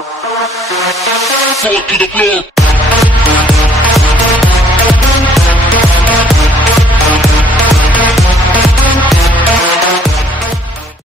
Four to the floor.